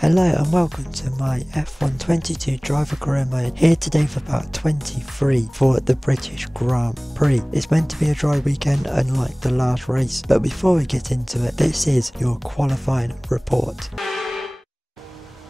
Hello and welcome to my F122 driver career mode here today for part 23 for the British Grand Prix. It's meant to be a dry weekend unlike the last race but before we get into it this is your qualifying report.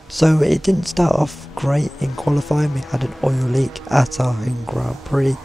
So it didn't start off great in qualifying, we had an oil leak at our home Grand Prix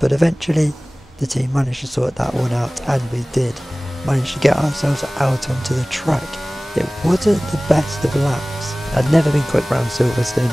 but eventually the team managed to sort that one out and we did manage to get ourselves out onto the track it wasn't the best of laps. I'd never been quick round Silverstone.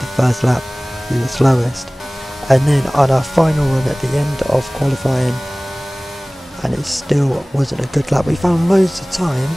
The first lap, we were slowest. And then on our final run at the end of qualifying, and it still wasn't a good lap. We found loads of time,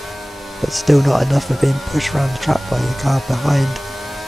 but still not enough for being pushed around the track by the car behind.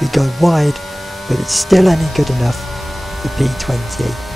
We go wide, but it's still only good enough for P20.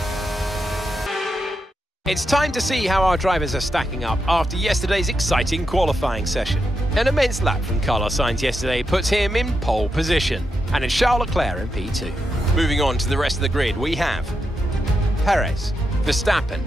It's time to see how our drivers are stacking up after yesterday's exciting qualifying session. An immense lap from Carlos Sainz yesterday puts him in pole position, and it's Charles Leclerc in P2. Moving on to the rest of the grid, we have Perez, Verstappen,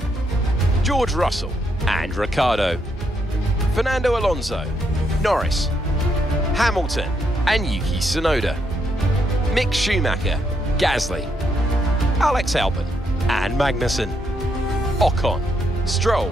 George Russell, and Ricciardo, Fernando Alonso, Norris, Hamilton, and Yuki Tsunoda, Mick Schumacher, Gasly, Alex Albon, and Magnussen. Ocon, Stroll,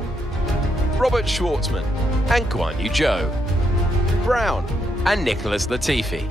Robert Shwartzman, and Guan Yu Zhou, Brown, and Nicholas Latifi.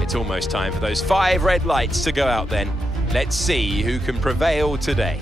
It's almost time for those five red lights to go out then. Let's see who can prevail today.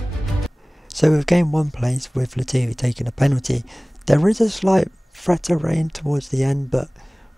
So we've gained one place with Latifi taking a penalty. There is a slight threat of rain towards the end, but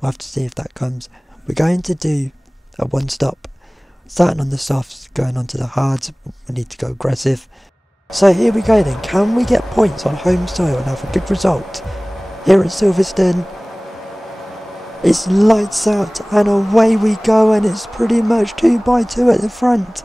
we'll have to see if that comes. We're going to do a one stop, starting on the softs, going on to the hards. We need to go aggressive. So here we go then, can we get points on home soil and have a good result? Here at Silverstone, it's lights out and away we go and it's pretty much 2 by 2 at the front.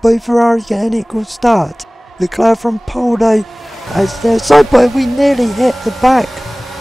Both Ferraris get an equal start. Leclerc from Poldo as their side by we nearly hit the back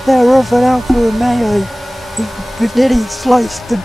there of an Alfa Romeo. We've nearly sliced the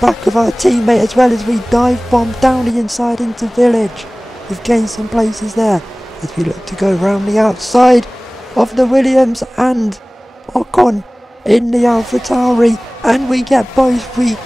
back of our teammate as well as we dive bomb down the inside into village. We've gained some places there as we look to go round the outside of the Williams and Ocon in the AlphaTauri and we get both we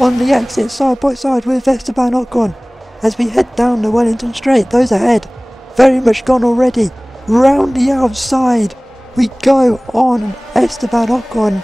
on the exit side by side with Esteban Ocon. As we head down the Wellington Straight those ahead very much gone already. Round the outside we go on Esteban Ocon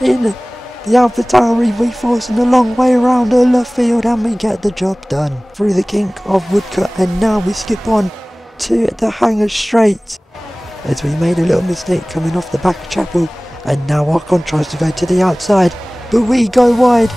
in the AlphaTauri we forcing a long way around the Luffield and we get the job done through the kink of Woodcote and now we skip on to the hangar straight as we made a little mistake coming off the back of Chapel and now Ocon tries to go to the outside but we go wide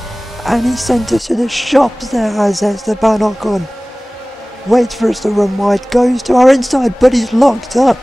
and he sent us to the shops there as Esteban Ocon waits for us to run wide goes to our inside but he's locked up.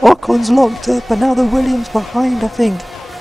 Ocon's locked up and now the Williams behind I think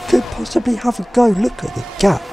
could possibly have a go. Look at the gap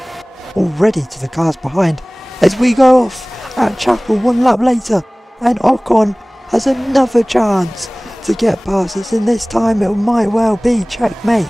already to the cars behind. As we go off at Chapel one lap later and Ocon has another chance to get past us and this time it might well be checkmate.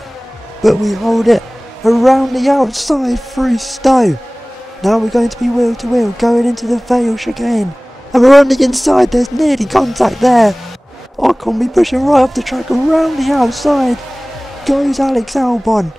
But we hold it around the outside through Stowe. Now we're going to be wheel to wheel going into the Vale chicane. And we're on the inside, there's nearly contact there. Ocon be pushing right off the track around the outside. Goes Alex Albon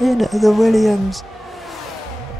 into the Williams.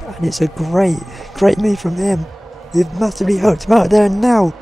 And it's a great, great move from him. We've massively helped him out there now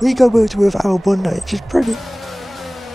we go with with Albon, which is pretty,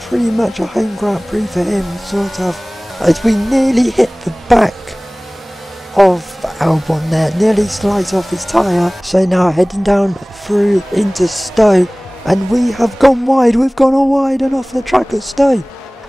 pretty much a home Grand Prix for him, sort of, as we nearly hit the back of Albon there, nearly slides off his tyre, so now heading down through into Stowe, and we have gone wide, we've gone all wide and off the track at Stowe,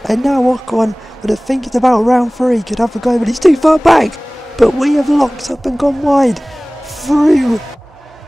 and now Ocon, with a think it's about round three, could have a go, but he's too far back, but we have locked up and gone wide, through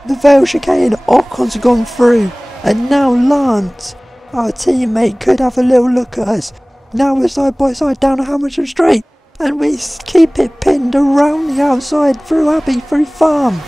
the Vale chicane, Ocon's gone through, and now Lance, our teammate, could have a little look at us. Now we're side by side down Hamilton Straight. And we keep it pinned around the outside through Abbey, through Farm.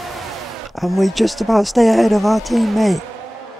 And we just about stay ahead of our teammate.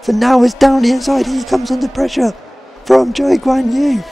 For now it's down the inside, he comes under pressure from Zhou Guan Yu.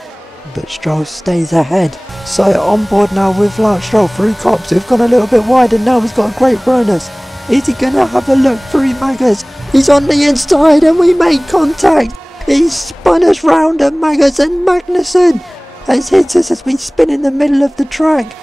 But Stroll stays ahead. So on board now with Lance Stroll through Copse. We've gone a little bit wider now he's got a great bonus. Is he gonna have a look through Maggers? He's on the inside and we made contact. He spun us round at Maggers and Magnussen has hit us as we spin in the middle of the track.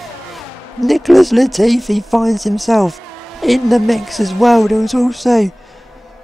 Nicholas Latifi finds himself in the mix as well. There was also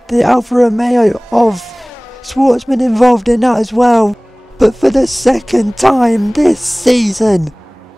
the Alfa Romeo of Shwartzman involved in that as well. But for the second time this season,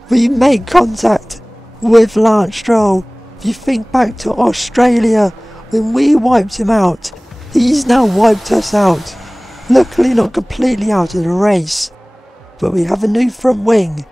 we made contact with Lance Stroll. If you think back to Australia, when we wiped him out, he's now wiped us out. Luckily not completely out of the race, but we have a new front wing.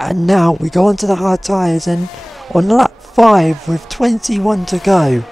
And now we go onto the hard tyres and on lap 5 with 21 to go.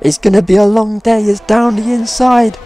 It's going to be a long day as down the inside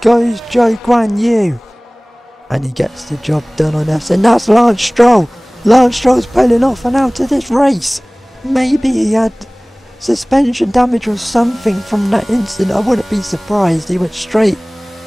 goes Zhou Guanyu. And he gets the job done on us and that's Lance Stroll. Lance Stroll's pulling off and out of this race. Maybe he had suspension damage or something from that incident. I wouldn't be surprised. He went straight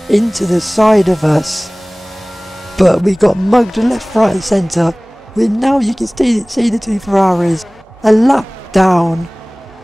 into the side of us. But we got mugged left, right and centre. We now you can see, see the two Ferraris a lap down.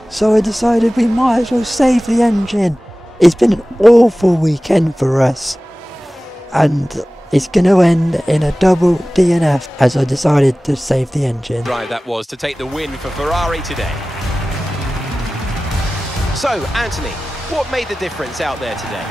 So I decided we might as well save the engine. It's been an awful weekend for us. And it's going to end in a double DNF as I decided to save the engine. Drive that was to take the win for Ferrari today. So, Anthony, what made the difference out there today?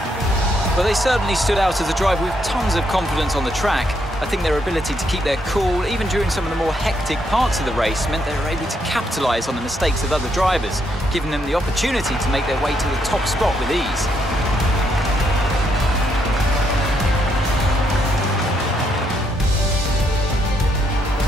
Well, they certainly stood out as a driver with tons of confidence on the track. I think their ability to keep their cool, even during some of the more hectic parts of the race, meant they were able to capitalise on the mistakes of other drivers, giving them the opportunity to make their way to the top spot with ease.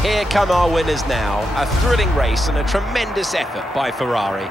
Here come our winners now. A thrilling race and a tremendous effort by Ferrari.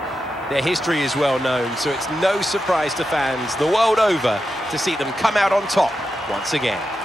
Their history is well known, so it's no surprise to fans the world over to see them come out on top once again.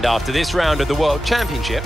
And after this round of the World Championship,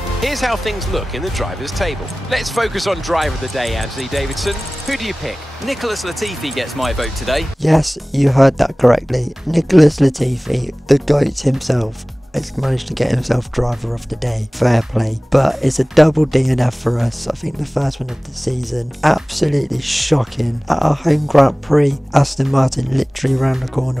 here's how things look in the drivers' table. Let's focus on driver of the day, Anthony Davidson. Who do you pick? Nicholas Latifi gets my vote today. Yes, you heard that correctly. Nicholas Latifi, the GOAT himself, has managed to get himself driver of the day. Fair play. But it's a double DNF for us. I think the first one of the season. Absolutely shocking. At our home Grand Prix, Aston Martin literally round the corner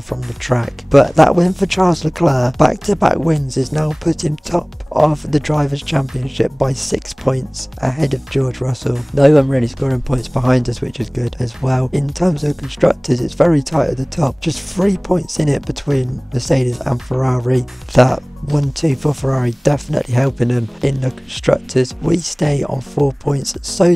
from the track. But that win for Charles Leclerc, back to back wins, is now put him top of the Drivers' Championship by six points ahead of George Russell. No one really scoring points behind us, which is good as well. In terms of constructors, it's very tight at the top. Just three points in it between Mercedes and Ferrari. That 1-2 for Ferrari definitely helping them in the constructors. We stay on 4 points, so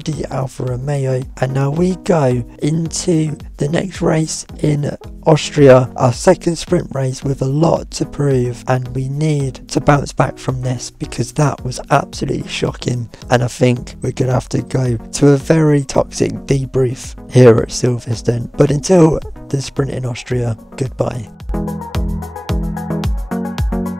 do Alfa Romeo and now we go into the next race in Austria, our second sprint race with a lot to prove and we need to bounce back from this because that was absolutely shocking and I think we're to have to go to a very toxic debrief here at Silverstone. But until the sprint in Austria, goodbye.